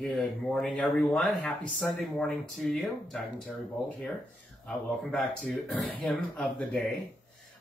Good morning, everyone. Happy Sunday morning to you. Doug and Terry Boldt here. Uh, welcome back to Hymn of the Day.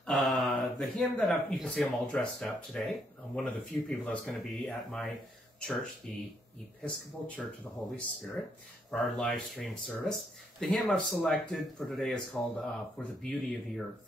Uh, the hymn that i you can see I'm all dressed up today. I'm one of the few people that's going to be at my church, the Episcopal Church of the Holy Spirit, for our live stream service. The hymn I've selected for today is called uh, For the Beauty of the Earth.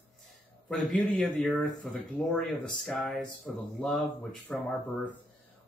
For the beauty of the earth, for the glory of the skies, for the love which from our birth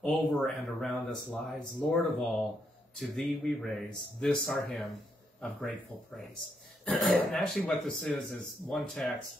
over and around us lies. Lord of all, to thee we raise this our hymn of grateful praise. actually what this is, is one text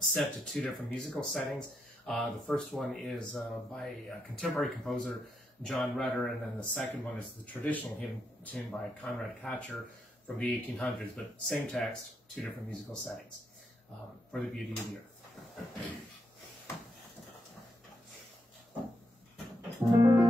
set to two different musical settings. Uh, the first one is uh, by a contemporary composer, John Rutter, and then the second one is the traditional hymn tune by Conrad Kocher from the 1800s, but same text, two different musical settings um, for the beauty of the earth. Thank you.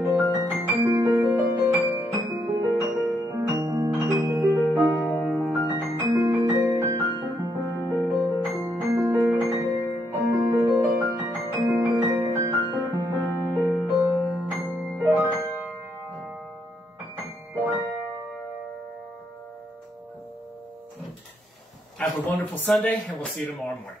Have a wonderful Sunday, and we'll see you tomorrow morning.